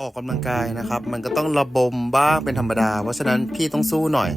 ออกกำลังกายนะครับ มันก็ต้องระบมบ้างเป็นธรรมดา เพราะฉะนั้นพี่ต้องสู้หน่อย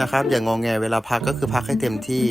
นะครับ อย่างงองแงเวลาพักก็คือพักให้เต็มที่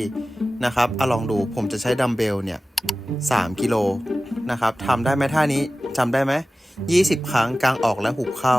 นะครับเอาลองดูผมจะใช้ดัมเบลเนี่ย3กิโลนะครับทำได้ไหมท่านี้จำได้ไหม20ครั้งกลางออกและหุบเข้า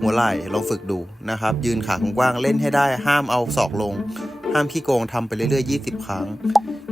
หัวไหล่ลองฝึกดูนะครับ ยืนขากว้างเล่นให้ได้ห้ามเอาศอกลง ห้ามขี้โกงทำไปเรื่อยๆ 20 ครั้ง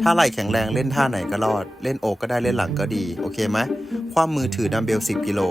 ถ้าไหล่แข็งแรงเล่นท่าไหนก็รอด เล่นอกก็ได้เล่นหลังก็ดี โอเคไหมคว้ามือถือดัมเบล 10 กิโล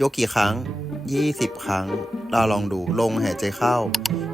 ยกกี่ครั้ง 20 ครั้งเราลองดูลงหายใจเข้า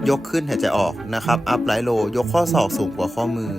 ยกขึ้นหายใจออกนะครับ อัพไลท์โล ยกข้อศอกสูงกว่าข้อมือ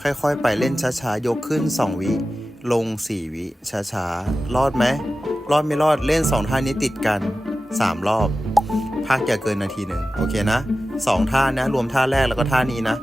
ค่อยๆ ไปเล่นช้าๆ ยกขึ้น 2 วิ ลง 4 วิช้าๆ รอดไหม รอดไม่รอดเล่น 2 ท่านี้ติดกัน 3 รอบ พักอย่าเกินนาทีหนึ่งโอเคนะสองท่านะ รวมท่าแรกแล้วก็ท่านี้นะ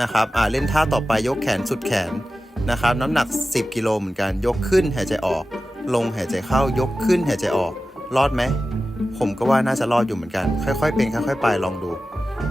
นะครับอ่าเล่นท่าต่อไปยกแขนสุดแขนนะครับน้ำหนัก 10 กิโลเหมือนกัน ยกขึ้นหายใจออก ลงหายใจเข้ายกขึ้นหายใจออก รอดไหม ผมก็ว่าน่าจะรอดอยู่เหมือนกัน ค่อยๆเป็นค่อยๆไปลองดู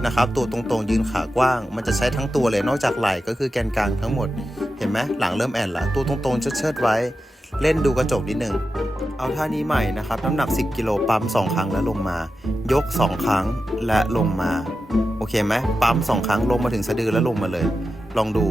นะครับ ตัวตรงๆยืนขากว้าง มันจะใช้ทั้งตัวเลยนอกจากไหล่ก็คือแกนกลางทั้งหมด เห็นไหมหลังเริ่มแอนละตัวตรงๆเชิดๆไว้ เล่นดูกระจกนิดนึงเอาท่านี้ใหม่นะครับ น้ำหนัก 10 กิโลปั๊ม 2 ครั้งแล้วลงมา ยก 2 ครั้งและลงมา โอเคไหมปั๊ม 2 ครั้งลงมาถึงสะดือแล้วลงมาเลย ลองดู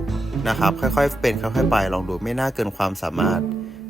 นะครับ ค่อยๆ เป็นค่อยๆไป ลองดูไม่น่าเกินความสามารถ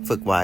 ฝึกไว้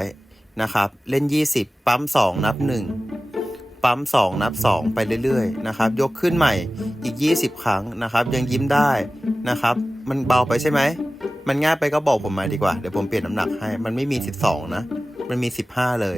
นะครับ เล่น 20 ปั๊ม 2 นับ 1 ปั๊ม 2 นับ 2 ไปเรื่อยๆนะครับ ยกขึ้นใหม่อีก 20 ครั้งนะครับ ยังยิ้มได้นะครับ มันเบาไปใช่ไหม มันง่ายไปก็บอกผมมาดีกว่า เดี๋ยวผมเปลี่ยนน้ำหนักให้ มันไม่มี 12 นะ มันมี 15 เลย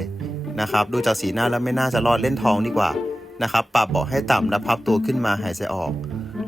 นะครับ ดูจากสีหน้าแล้วไม่น่าจะรอดเล่นท้องดีกว่านะครับ ปรับเบาะให้ต่ำแล้วพับตัวขึ้นมาหายใจออก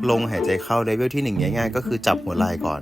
ลงหายใจเข้าเลเวลที่หนึ่งง่ายๆ ก็คือจับหัวไหล่ก่อน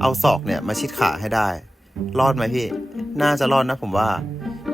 เอาศอกเนี่ยมาชิดขาให้ได้ รอดไหมพี่ น่าจะรอดนะผมว่า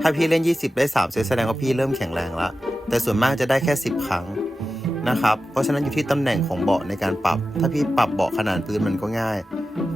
ถ้าพี่เล่น 20 ได้3เซตแสดงว่าพี่เริ่มแข็งแรงแล้วแต่ส่วนมากจะได้แค่ 10 ครั้งนะครับ เพราะฉะนั้นอยู่ที่ตำแหน่งของเบาะในการปรับ ถ้าพี่ปรับเบาะขนาดพื้นมันก็ง่าย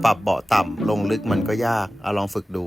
ปรับเบาะต่ำลงลึกมันก็ยากเอาลองฝึกดู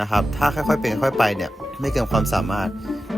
นะครับ ถ้าค่อยๆเป็นค่อยไปเนี่ยไม่เกินความสามารถ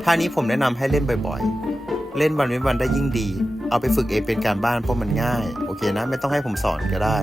ท่านี้ผมแนะนำให้เล่นบ่อยๆ เล่นวันเว้นวันได้ยิ่งดี เอาไปฝึกเองเป็นการบ้านเพราะมันง่าย โอเคนะ ไม่ต้องให้ผมสอนก็ได้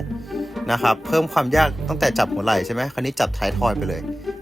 นะครับ เพิ่มความยากตั้งแต่จับหัวไหล่ใช่ไหมคราวนี้จับท้ายทอยไปเลย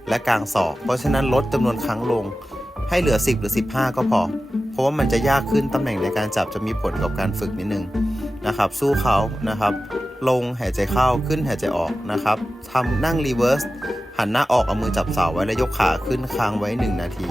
และกลางศอก เพราะฉะนั้นลดจำนวนครั้งลง ให้เหลือ 10 หรือ 15 ก็พอ เพราะว่ามันจะยากขึ้นตำแหน่งในการจับจะมีผลกับการฝึกนิดนึงนะครับ สู้เขานะครับ ลงหายใจเข้าขึ้นหายใจออกนะครับทำนั่งรีเวิร์สหันหน้าออกเอามือจับเสาไว้แล้วยกขาขึ้นค้างไว้ 1 นาที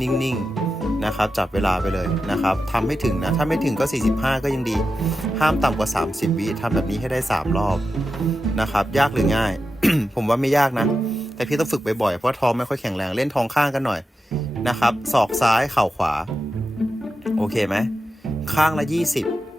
นิ่งๆนะครับ จับเวลาไปเลยนะครับทำให้ถึงนะ ถ้าไม่ถึงก็ 45 ก็ยังดี ห้ามต่ำกว่า 30 วิทำแบบนี้ให้ได้ 3 รอบนะครับ ยากหรือง่าย ผมว่าไม่ยากนะ แต่พี่ต้องฝึกบ่อยๆ เพราะท้องไม่ค่อยแข็งแรงเล่นท้องข้างกันหน่อยนะครับศอกซ้ายเข่าขวา โอเคไหมข้างละ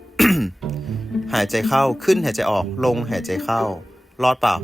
20 หายใจเข้าขึ้นหายใจออกลงหายใจเข้ารอดเปล่า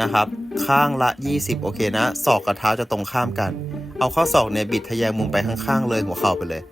นะครับ ข้างละ 20 โอเคนะศอกกับเท้าจะตรงข้ามกัน เอาข้อศอกเนี่ยบิดทะแยงมุมไปข้างๆเลยหัวเข่าไปเลย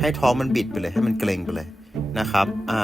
ให้ท้องมันบิดไปเลยให้มันเกร็งไปเลยนะครับอ่า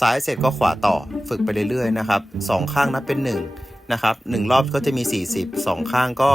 ซ้ายเสร็จก็ขวาต่อฝึกไปเรื่อยๆนะครับสองข้างนับเป็น 1 นะครับหนึ่งรอบก็จะมี 40สองข้างก็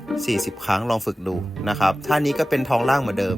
40 ครั้งลองฝึกดูนะครับท่านี้ก็เป็นท้องล่างเหมือนเดิม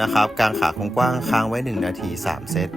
นะครับกางขากว้างๆค้างไว้ 1 นาที 3 เซต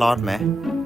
รอดไหม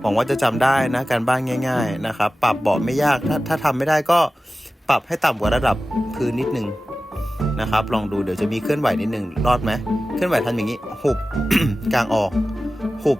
หวังว่าจะจำได้นะการบ้านง่าย ๆนะครับ ปรับเบาะไม่ยากถ้าถ้าทำไม่ได้ก็ปรับให้ต่ำกว่าระดับพื้นนิดนึงนะครับ ลองดูเดี๋ยวจะมีเคลื่อนไหวนิดนึงรอดไหมเคลื่อนไหวทำอย่างนี้หุบกลางออกหุบ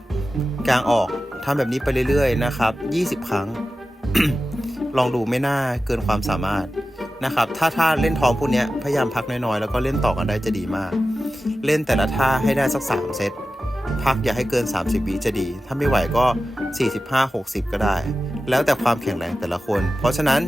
กลางออกทำแบบนี้ไปเรื่อยๆนะครับ 20 ครั้ง ลองดูไม่น่าเกินความสามารถนะครับ ถ้าท่าเล่นท้องพวกนี้พยายามพักน้อยๆ แล้วก็เล่นต่อกันได้จะดีมาก เล่นแต่ละท่าให้ได้สัก 3 เซต พักอย่าให้เกิน 30วิจะดี ถ้าไม่ไหวก็ 45-60 ก็ได้ แล้วแต่ความแข็งแรงแต่ละคน เพราะฉะนั้น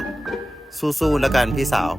สู้ๆแล้วกันพี่สาว